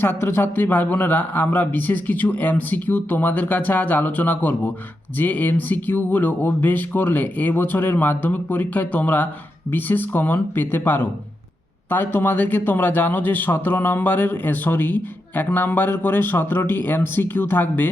ছাত্রছাত্রী ভাই বোনেরা আমরা বিশেষ কিছু এমসিকিউ তোমাদের কাছে আজ আলোচনা করব। যে এমসিকিউগুলো অভ্যেস করলে এ বছরের মাধ্যমিক পরীক্ষায় তোমরা বিশেষ কমন পেতে পারো। তাই তোমাদেরকে তোমরা জানো যে সতেরো নম্বরের সরি এক নম্বরের করে সতেরোটি এমসিকিউ থাকবে।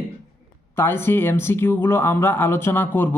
তাই সেই এমসিকিউগুলো আমরা আলোচনা করব।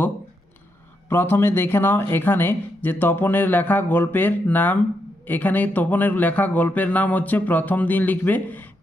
প্রথমে দেখে নাও এখানে যে তপনের লেখা, গল্পের নাম এখানে তপনের লেখা গল্পের নাম হচ্ছে, প্রথম দিন লিখবে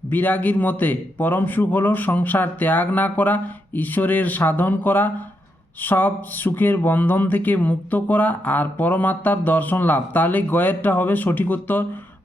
বিরাগীর মতে, পরম সুখ হলো সংসার ত্যাগ না করা, ঈশ্বরের সাধন করা, সব সুখের বন্ধন থেকে মুক্ত করা আর পরমাত্মার দর্শন লাভ। তাহলে গয়েরটা হবে সঠিক উত্তর,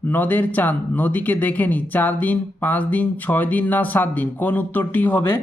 নদের চাঁদ, নদীকে দেখেনি চার দিন, পাঁচ দিন, ছয় দিন না সাত দিন। কোন উত্তরটি হবে?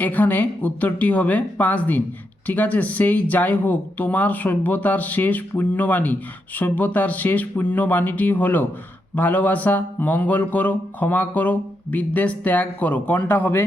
এখানে উত্তরটি হবে পাঁচ দিন। ঠিক আছে, সেই যাই হোক, তোমার সভ্যতার শেষ পুণ্যবাণী, সভ্যতার শেষ পুণ্যবাণীটি হলো, ভালোবাসা, মঙ্গল করো, ক্ষমা করো, বিদ্বেষ ত্যাগ করো। কোনটা হবে?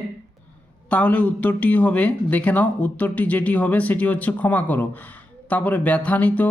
তাহলে উত্তরটি হবে, দেখে নাও, উত্তরটি যেটি হবে সেটি হচ্ছে ক্ষমা করো। তারপরে ব্যথানিত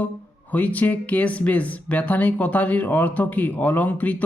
হইছে কেস বেশ। ব্যথানি কথাটির অর্থ কি? অলঙ্কৃত,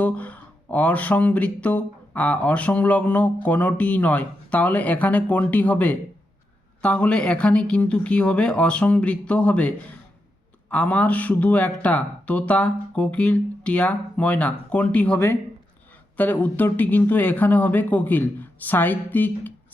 অসংবৃত্ত, আর অসংলগ্ন কোনোটিই নয়। তাহলে এখানে কোনটি হবে? তাহলে এখানে কিন্তু কি হবে? অসংবৃত্ত হবে। আমার শুধু একটা, তোতা, কোকিল, টিয়া, ময়না। কোনটি হবে? তাহলে উত্তরটি কিন্তু এখানে হবে কোকিল। সাহিত্যিক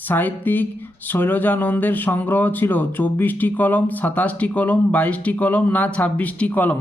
সাহিত্যিক শৈলজানন্দের সংগ্রহ ছিল চব্বিশটি কলম, সাতাশটি কলম, বাইশটি কলম না ছাব্বিশটি কলম?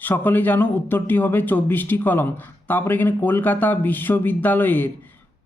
সকলেই জানো উত্তরটি হবে চব্বিশটি কলম। তারপরে এখানে কলকাতা বিশ্ববিদ্যালয়ের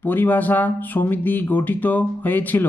পরিভাষা সমিতি গঠিত হয়েছিল।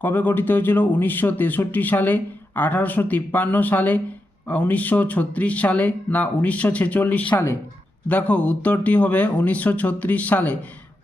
কবে গঠিত হয়েছিল? উনিশশো তেষট্টি সালে, আঠারোশো তিপ্পান্ন সালে, উনিশশো ছত্রিশ সালে না উনিশশো ছেচল্লিশ সালে? দেখো, উত্তরটি হবে উনিশশো ছত্রিশ সালে।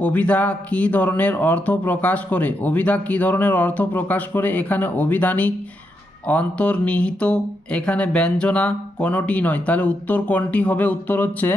অভিধা কী ধরনের অর্থ প্রকাশ করে? অভিধা কী ধরনের অর্থ প্রকাশ করে? এখানে অভিধানিক, অন্তর্নিহিত, এখানে ব্যঞ্জনা কোনোটি নয়। তাহলে উত্তর কোনটি হবে? উত্তর হচ্ছে,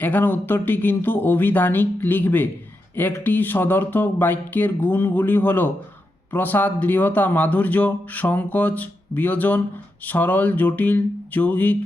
এখানে উত্তরটি কিন্তু অভিধানিক লিখবে। একটি সদর্থক বাক্যের গুণগুলি হলো প্রসাদ দৃঢ়তা মাধুর্য, সংকোচ, বিয়োজন, সরল, জটিল, যৌগিক,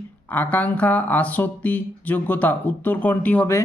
আকাঙ্ক্ষা, আসক্তি, যোগ্যতা। উত্তর কোনটি হবে?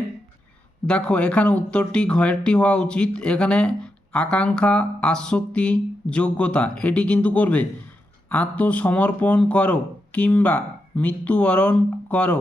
দেখো, এখানে উত্তরটি ঘয়েরটি হওয়া উচিত। এখানে আকাঙ্ক্ষা, আসক্তি, যোগ্যতা, এটি কিন্তু করবে। আত্মসমর্পণ করো কিংবা মৃত্যুবরণ করো।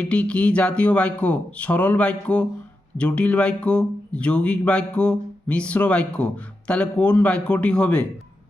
এটি কি জাতীয় বাক্য? সরল বাক্য, জটিল বাক্য, যৌগিক বাক্য মিশ্র বাক্য। তাহলে কোন বাক্যটি হবে?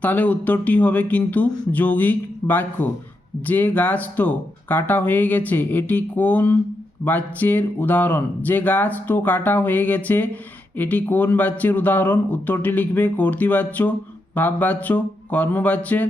তাহলে উত্তরটি হবে কিন্তু যৌগিক বাক্য। যে গাছ তো কাটা হয়ে গেছে, এটি কোন বাচ্যের উদাহরণ? যে গাছ তো কাটা হয়ে গেছে, এটি কোন বাচ্যের উদাহরণ? উত্তরটি লিখবে কর্তৃবাচ্য, ভাববাচ্য, কর্মবাচ্যের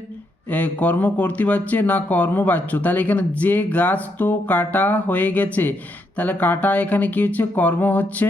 কর্ম কর্তৃবাচ্যে না কর্মবাচ্য? তাহলে এখানে যে গাছ তো কাটা হয়ে গেছে, তাহলে কাটা এখানে কি হচ্ছে? কর্ম হচ্ছে,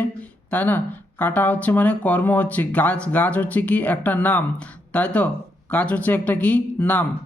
তাই না? কাটা হচ্ছে মানে কর্ম হচ্ছে, গাছ গাছ হচ্ছে কি একটা নাম, তাই তো? গাছ হচ্ছে একটা কি নাম।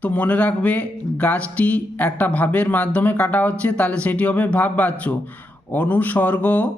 তো মনে রাখবে, গাছটি একটা ভাবের মাধ্যমে কাটা হচ্ছে, তাহলে সেটি হবে ভাব ভাববাচ্য। অনুসর্গ,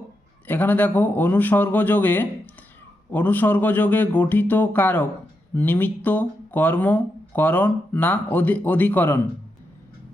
এখানে দেখো, অনুসর্গ যোগে অনুসর্গ যোগে গঠিত কারক, নিমিত্ত, কর্ম, করণ না অধি- অধিকরণ।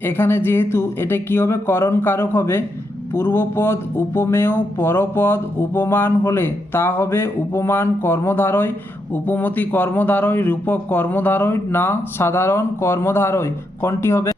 এখানে যেহেতু এটা কি হবে? করণ কারক হবে পূর্বপদ উপমেয় পরপদ উপমান হলে তা হবে উপমান কর্মধারয়, উপমতি কর্মধারয়, রূপক কর্মধারয় না সাধারণ কর্মধারয়। কোনটি হবে?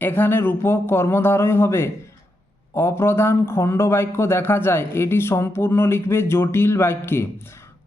এখানে রূপক কর্মধারয় হবে। অপ্রধান খণ্ড বাক্য দেখা যায়। এটি সম্পূর্ণ লিখবে জটিল বাক্যে।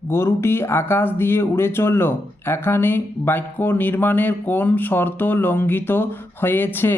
গরুটি আকাশ দিয়ে উড়ে চলল। এখানে বাক্য নির্মাণের কোন শর্ত লঙ্ঘিত হয়েছে?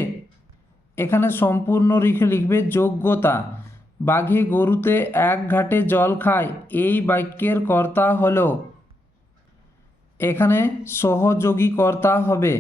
এখানে সম্পূর্ণ লিখে লিখবে যোগ্যতা। বাঘে গরুতে এক ঘাটে জল খায়। এই বাক্যের কর্তা হল। এখানে সহযোগী কর্তা হবে।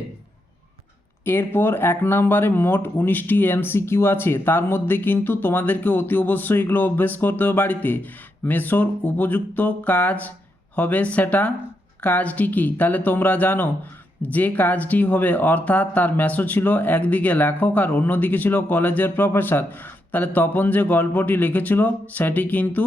এরপর এক নম্বরে মোট উনিশটি এমসিকিউ আছে। তার মধ্যে কিন্তু তোমাদেরকে অতি অবশ্যই এগুলো অভ্যেস করতে হবে বাড়িতে। মেসোর উপযুক্ত কাজ হবে সেটা। কাজটি কি? তাহলে তোমরা জানো। যে কাজটি হবে, অর্থাৎ তার মেসো ছিল একদিকে লেখক আর অন্যদিকে ছিল কলেজের প্রফেসর তাহলে তপন যে গল্পটি লিখেছিল, সেটি কিন্তু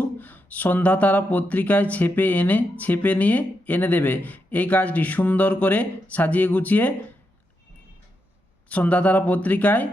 সন্ধ্যাতারা পত্রিকায় ছেপে এনে, ছেপে নিয়ে এনে দেবে। এই কাজটি সুন্দর করে সাজিয়ে গুছিয়ে সন্ধ্যাতারা পত্রিকায়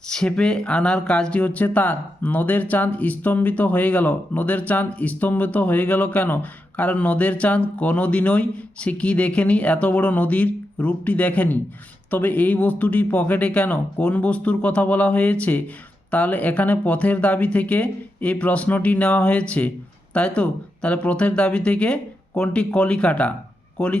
ছেপে আনার কাজটি হচ্ছে তার। নদের চাঁদ স্তম্ভিত হয়ে গেল। নদের চাঁদ স্তম্ভিত হয়ে গেল কেন? কারণ নদের চাঁদ কোনো দিনই সে কি দেখেনি? এত বড় নদীর রূপটি দেখেনি। তবে এই বস্তুটি পকেটে কেন? কোন বস্তুর কথা বলা হয়েছে? তাহলে এখানে পথের দাবি থেকে এই প্রশ্নটি নেওয়া হয়েছে। তাই তো? তাহলে পথের দাবি থেকে কোনটি কলিকাটা? কলি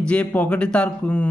যে পকেটে তার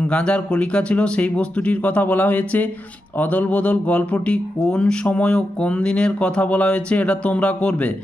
গাঁজার কলিকা ছিল, সেই বস্তুটির কথা বলা হয়েছে। অদল বদল গল্পটি কোন সময় ও কোন দিনের কথা বলা হয়েছে, এটা তোমরা করবে।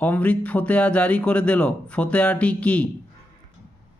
অমৃত ফতেয়া জারি করে দিল। ফতেয়াটি কি?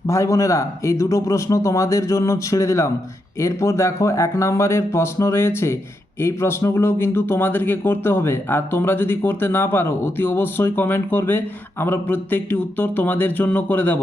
ভাই বোনেরা, এই দুটো প্রশ্ন তোমাদের জন্য ছেড়ে দিলাম। এরপর দেখো, এক নম্বরের প্রশ্ন রয়েছে। এই প্রশ্নগুলোও কিন্তু তোমাদেরকে করতে হবে। আর তোমরা যদি করতে না পারো, অতি অবশ্যই কমেন্ট করবে। আমরা প্রত্যেকটি উত্তর তোমাদের জন্য করে দেব।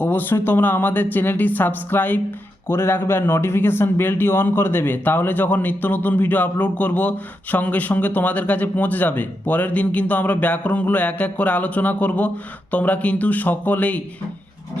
অবশ্যই তোমরা আমাদের চ্যানেলটি সাবস্ক্রাইব করে রাখবে আর নোটিফিকেশান বেলটি অন করে দেবে। তাহলে যখন নিত্য নতুন ভিডিও আপলোড করব, সঙ্গে সঙ্গে তোমাদের কাছে পৌঁছে যাবে। পরের দিন কিন্তু আমরা ব্যাকরণগুলো এক এক করে আলোচনা করব। তোমরা কিন্তু সকলেই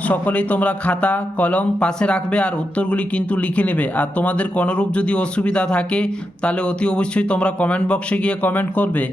সকলেই তোমরা খাতা, কলম পাশে রাখবে আর উত্তরগুলি কিন্তু লিখে নেবে। আর তোমাদের কোনোরূপ যদি অসুবিধা থাকে, তাহলে অতি অবশ্যই তোমরা কমেন্ট বক্সে গিয়ে কমেন্ট করবে।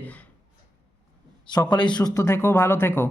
সকলেই সুস্থ থেকো, ভালো থেকো।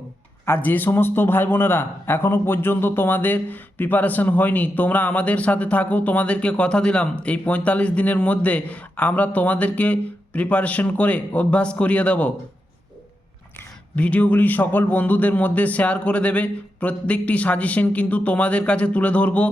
আর যে সমস্ত ভাই বোনেরা এখনও পর্যন্ত তোমাদের প্রিপারেশন হয়নি, তোমরা আমাদের সাথে থাকো, তোমাদেরকে কথা দিলাম। এই পঁয়তাল্লিশ দিনের মধ্যে আমরা তোমাদেরকে প্রিপারেশন করে অভ্যাস করিয়ে দেব। ভিডিওগুলি সকল বন্ধুদের মধ্যে শেয়ার করে দেবে। প্রত্যেকটি সাজেশন কিন্তু তোমাদের কাছে তুলে ধরবো।